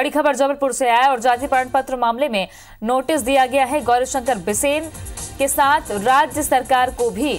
बड़ी खबर जबलपुर से आया और जाति प्रमाण पत्र मामले में नोटिस दिया गया है। गौरीशंकर बिसेन के साथ राज्य सरकार को भी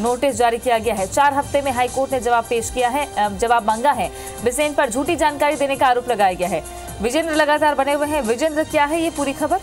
नोटिस जारी किया गया है। चार हफ़्ते में हाईकोर्ट ने जवाब पेश किया है जवाब मांगा है। बिसेन पर झूठी जानकारी देने का आरोप लगाया गया है। विजेंद्र लगातार बने हुए हैं। विजेंद्र, क्या है ये पूरी खबर?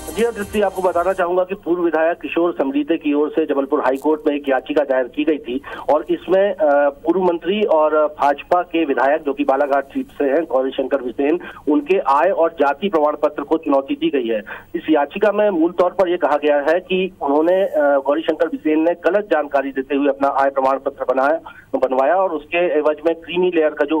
जी दृष्टि आपको बताना चाहूँगा कि पूर्व विधायक किशोर समरीते की ओर से जबलपुर हाईकोर्ट में एक याचिका दायर की गई थी और इसमें पूर्व मंत्री और भाजपा के विधायक जो कि बालाघाट सीट से हैं गौरी शंकर बिसेन उनके आय और जाति प्रमाण पत्र को चुनौती दी गई है। इस याचिका में मूल तौर पर यह कहा गया है कि उन्होंने गौरी शंकर बिसेन ने गलत जानकारी देते हुए अपना आय प्रमाण पत्र बनाया, बनवाया और उसके एवज में क्रीमी लेयर का जो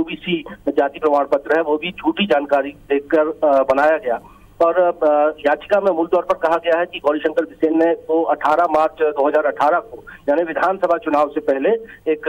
ओबीसी जाति प्रमाण पत्र है, वो भी झूठी जानकारी देकर बनाया गया। और याचिका में मूल तौर पर कहा गया है कि गौरीशंकर बिसेन ने वो 18 मार्च 2018 को, यानी विधानसभा चुनाव से पहले एक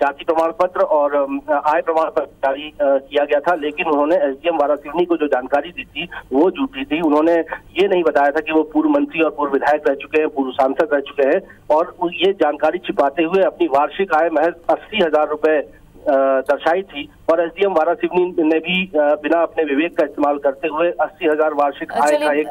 जाति प्रमाण पत्र और आय प्रमाण पत्र जारी किया गया था, लेकिन उन्होंने एसडीएम वारासिवनी को जो जानकारी दी थी, वो झूठी थी। उन्होंने ये नहीं बताया था कि वो पूर्व मंत्री और पूर्व विधायक रह चुके हैं, पूर्व सांसद रह चुके हैं, और ये जानकारी छिपाते हुए अपनी वार्षिक आय महज अस्सी हज़ार रुपए दर्शाई थी और एसडीएम वारासिवनी ने भी बिना अपने विवेक का इस्तेमाल करते हुए अस्सी हज़ार वार्षिक आय का एक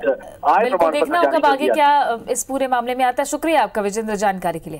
आय प्रमाण पत्र आगे क्या इस पूरे मामले में आता है। शुक्रिया आपका विजेंद्र जानकारी के लिए।